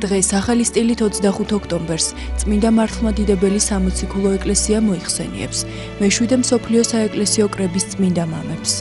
დღეს ახალი სტილით 25 ოქტომბერს წმინდა მართლმადიდებელი სამოციქულო ეკლესია მოიხსენიებს მეშვიდე მსოფლიო საეკლესიო კრების წმინდა მამებს,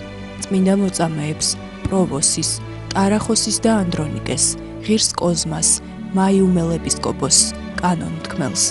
წმინდა მოწამეებს, პროვოსის, ტარახოსის და ანდრონიკეს, ღირს კოზმას, მაიუმელ ეპისკოპოსს, კანონ თქმელს,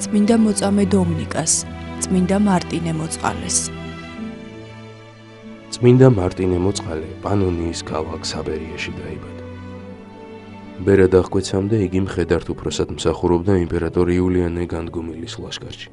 წმინდა მოწამე დომნიკას, წმინდა მარტინე მოწყალეს. წმინდა მარტინე მოწყალე პანონიის ქალაქ საბერიაში დაიბადა. ბერა დახვეცამდე იგი მხედართ უფროსად მსახურობდა იმპერატორ იულიანე განდგომილის ლაშქარში.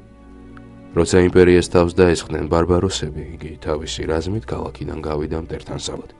როცა იმპერიას თავს დაესხნენ ბარბაროსები, იგი თავისი რაზმით ქალაქიდან გავიდა მტერთანსავად.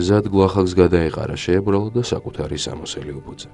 გზად გლახაკს გადაეყარა შეებრალო და საკუთარი სამოსელი უბოძა.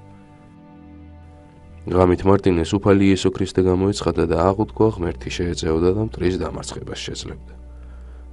ღამით მარტინეს უფალი იესო ქრისტე გამოეცხადა და აღუთქვა ღმერთი შეეწეოდა და მტრის დამარცხებას შეძლებდა.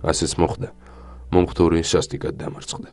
ასეც მოხდა. მომხდური სასტიკად დამარცხდა.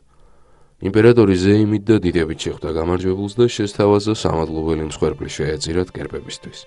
იმპერატორი ზეიმით და დიდებით შეხვდა გამარჯვებულს და შესთავაზა სამადლობელი მსხვერპლი შეეწირათ კერპებისთვის.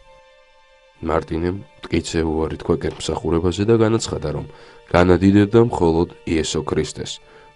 მარტინემ მткиცე უარი თქვა კერპსახურებაზე და განაცხადა, რომ განადიდებდა მხოლოდ იესო ქრისტეს,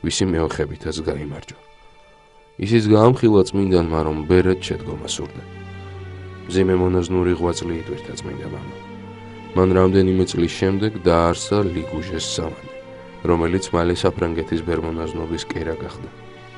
ვისი მეოხებითაც გაიმარჯვა. ისიც გაამხილა წმინდანმა, რომ ბერად შედგომა სურდა. მძიმე მონაზნური ღვაწლი იტვირთა წმინდა მამა. მან რამდენიმე წლის შემდეგ დააარსა ლიგუჟეს სამანი, რომელიც მალე საფრანგეთის ბერმონაზნობის კერა გახდა.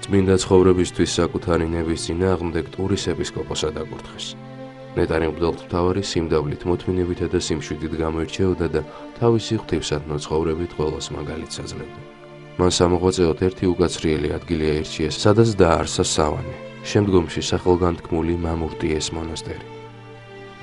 წმინდა ცხოვრებისთვის საკუთარი ნების წინააღმდეგ ტურის ეპისკოპოსად აკურთხეს. ნეტარი მღვდელმთავარი სიმდაბლით მოთმინებითა და სიმშვიდით გამოირჩეოდა და თავისი ღვთივსათნო ცხოვრებით ყოველს მაგალითს აძლევდა. მან სამოღვაწეოდ ერთი უკაცრიელი ადგილი აირჩიეს, სადაც დაარსა სავანი, შემდგომში სახელგანთქმული მამურტიეს მონასტერი.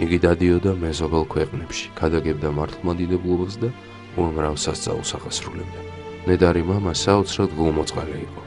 იგი დადიოდა მეზობელ ქვეყნებში, ქადაგებდა მართლმადიდებლობას და უამრავ სასწაულს აღასრულებდა. ნედარი მამა საოცრად გულმოწყალე იყო.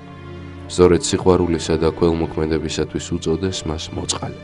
სწორედ სიყვარულისა და ქველმოქმედებისათვის უწოდეს მას მოწყალე.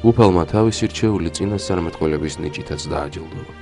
უფალმა თავისი რჩეული წინასწარმეტყველების ნიჭითაც დააჯილდოვა.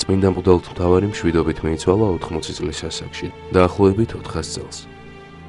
წმინდა მღვდელმთავარი მშვიდობით მეიცვალა 80 წლის ასაკში, დაახლოებით 400 წელს.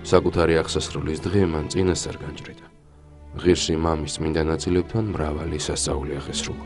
საკუთარი აღსასრულის დღე მან წინასწარ განჭრიდა. ღირსი მამის წმინდა ნაწილებთან მრავალი სასწაული აღესრულა.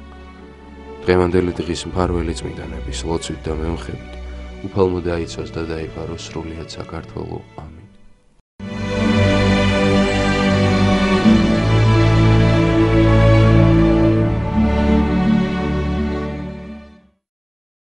დღევანდელი დღის მფარველი წმინდანების ლოცვით და მეუხებით უფალმა დაიცვას და დაიფაროს სრულიად საქართველოს